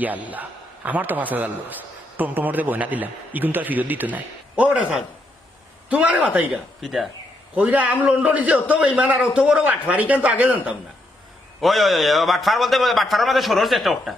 ইয়াল্লা আমার তো পাঁচ হাজার লস। টমটমরতে বইনা দিলাম ইগুন তো আর ফিরত দিত নাই। ও রে সাদ তোমারে মাথাইরা কিটা কইরা আম লন্ডন যে অত বেইমান আর অত বড় আঠবারি কেন তো আগে জানতাম না। ওই ওই ওই বাটফার বলতে বাটফারের মধ্যে সরস একটা ওটা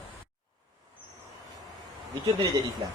বিচুত দিনে দিয়েছিলাম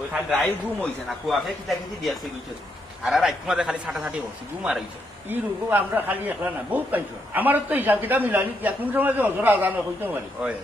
ওই খালি রাই ঘুম হইছে না কুয়াকে কিটা কিটি দিয়েছে বিচুত আর আর রাইত মাঝে খালি ছাটা ছাটি হচ্ছে ঘুম আর হইছে। ই রুগু আমরা খালি একলা না বহুত কাইছো আমার তো হিসাব কিটা মিলানি এখন সময় যে হজরা আজান হইতে পারি। ওই।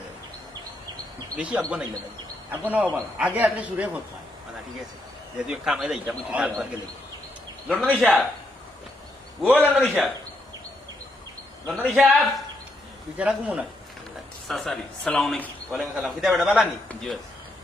বেশি লাগে এখন আবার। আগে আগে সুরে কথা না ঠিক আছে। যেহেতু কামে যাই যাব। একবার গেলে। লন্ডন সাহেব! ও লন্ডন সাহেব! লন্ডন সাহেব! বিচারা ঘুমো না। সাসারি সালাম আলাইকুম। ওয়ালাইকুম সালাম। কিটা বেটা বালানি জি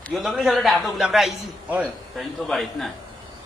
ইয়ে লন্ডন সাহেব ডাব বলে আমরা আইছি? টাইম তো বাড়িত না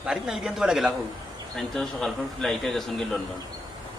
বাড়িতে নাই দিন তো গেলা হোক টাইম তো সকাল করে ফ্লাইটে গেছেন কি লন্ডন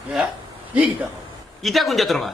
হ্যাঁ কি ইটা কোন জাতর মা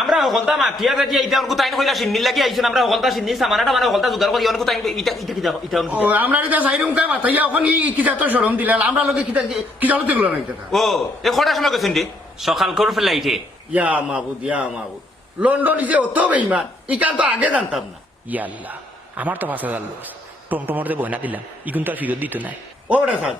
আমরা হলতা মাফিয়া থাকি ইটা অনকু তাইন কইলা সিন্নি লাগি আইছুন আমরা হলতা সিন্নি সামানাটা মানে হলতা করি অনকু তাইন ইটা ইটা কিটা ইটা অনকু ও আমরা এটা সাইরুম কাই মাথাইয়া এখন ই কিটা তো সরম দিলাল আমরা লোকে কিটা কিটা গুলো না ও এ কটার সময় গেছেন রে সকাল করে ফ্লাইটে ইয়া মাবুদ ইয়া মাবুদ। লন্ডন যে অত বেইমান ইকান তো আগে জানতাম না। ইয়াল্লা আমার তো পাঁচ হাজার লস টমটমরতে বইনা দিলাম ইগুন তো আর ফিরত দিত নাই। ও রে সাদ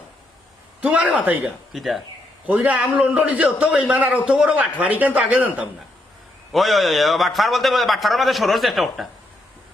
তোমারে মাথাইরা কিটা কইরা আম লন্ডন যে অত বেইমান আর অত বড় আঠবারি কেন তো আগে জানতাম না। ওই ওই ওই বাটফার বলতে বাটফারের মধ্যে সরস একটা ওটা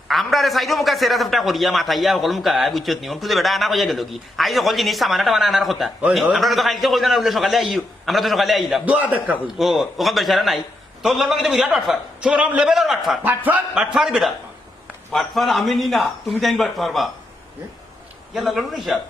আমরা রে সাইডো মুখা সেরা সবটা করিয়া মাথাইয়া হল মুখা বুঝছত নি অনকু বেটা আনা কইয়া গেল কি? আই সকল জিনিস সামানাটা মানে আনার কথা। আমরা তো খাইতে কইলা না বলে সকালে আইও। আমরা তো সকালে আইলাম। দোয়া দেখা কই ও ওখান বেচারা নাই। তোর জন্য কিন্তু বিরাট বাটফার। চোরম লেভেলের বাটফার। পাটফাট বাটফার বেটা। বাটফার আমি নি না তুমি জানি বাটফার বা। ইয়াল্লা লন্ডন হিসাব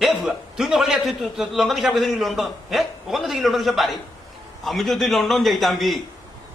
এ ভুয়া তুই হলে তুই তুই- তুই লন্ডন হিসাব গেছিলি লন্ডন। হ্যাঁ ওখানে থেকে লন্ডন হিসাব পারি আমি যদি লন্ডন যাইতাম বি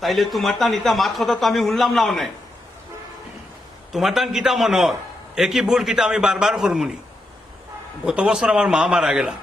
তাইলে তোমার টান ইটা মাত কথা তো আমি শুনলাম না অনে তোমার টান কিতা মনৰ একই ভুল কিতা আমি বারবার করমুনি? গত বছর আমার মা মারা গেলাম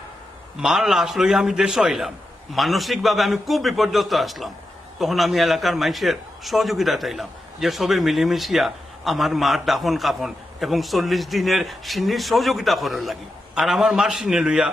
মার লাশ লইয়া আমি দেশ আইলাম। মানসিকভাবে আমি খুব বিপর্যস্ত আসলাম। তখন আমি এলাকার মানুষের সহযোগিতা চাইলাম যে সবে মিলেমিশিয়া আমার মার দাফন কাফন এবং চল্লিশ দিনের সিন্নির সহযোগিতা করার লাগি। আর আমার মার সিনে লইয়া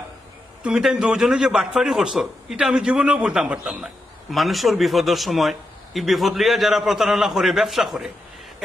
তুমি তাই দুজনে যে বাটফারি করছ এটা আমি জীবনেও বলতাম পারতাম না মানুষের বিপদের সময় এই বিপদ লইয়া যারা প্রতারণা করে ব্যবসা করে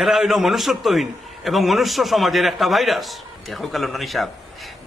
এরা হইল মনুষ্যত্বহীন এবং মনুষ্য সমাজের একটা ভাইরাস। দেখো কা লন্ডন হিসাব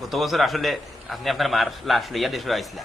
গত বছর আসলে আপনি আপনার মার লাশ লইয়া দেশে আইসলা।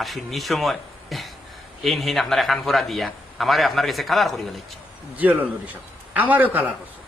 আর সিন্নির সময় এইন আপনার এখান ফোরা দিয়া আমারে আপনার কাছে কালার করি ফেলাইছে জিও লন্ডন সব আমারও কালার করছে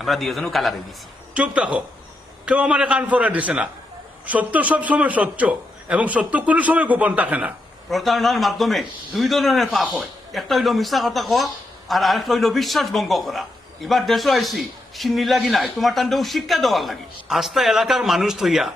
আমরা দুজনও কালার হয়ে গেছি। চুপ থাকো কেউ আমার কান ফোরা দিছে না। সত্য সব সময় সত্য এবং সত্য কোনো সময় গোপন থাকে না। প্রতারণার মাধ্যমে দুই ধরনের পাপ হয়। একটা হইল মিশা কথা কওয়া আর আরেকটা হইল বিশ্বাস ভঙ্গ করা। এবার দেশে আইসি সিন্নি লাগি নাই, তোমার টানটাও শিক্ষা দেওয়ার লাগি। আস্থা এলাকার মানুষ থইয়া,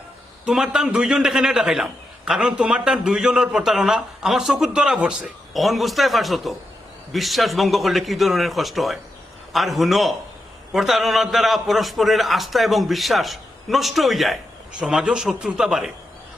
তোমার টান দুইজন দেখানে দেখাইলাম। কারণ তোমার টান দুইজনের প্রতারণা আমার চকুর ধরা পড়ছে। অহন বুঝতে পারছ তো বিশ্বাস ভঙ্গ করলে কি ধরনের কষ্ট হয়? আর হুনো প্রতারণার দ্বারা পরস্পরের আস্থা এবং বিশ্বাস নষ্ট হয়ে যায়। সমাজও শত্রুতা বাড়ে।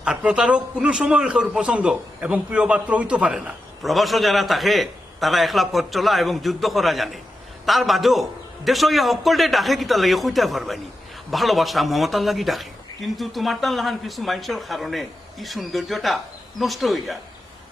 আর প্রতারক কোনো সময় কারোর পছন্দ এবং প্রিয় পাত্র হইতে পারে না। প্রবাস যারা থাকে তারা একলা পথ চলা এবং যুদ্ধ করা জানে। তার বাদেও দেশ ইয়া সকলটে ডাকে কিতা লাগে কইতে পারবানি। ভালোবাসা মমতার লাগি ডাকে। কিন্তু তোমার টান লাহান কিছু মানুষের কারণে এই সৌন্দর্যটা নষ্ট হয়ে যায়।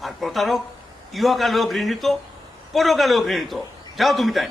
আর প্রতারক ইহকালেও ঘৃণিত পরকালেও ঘৃণিত। যাও তুমি তাই।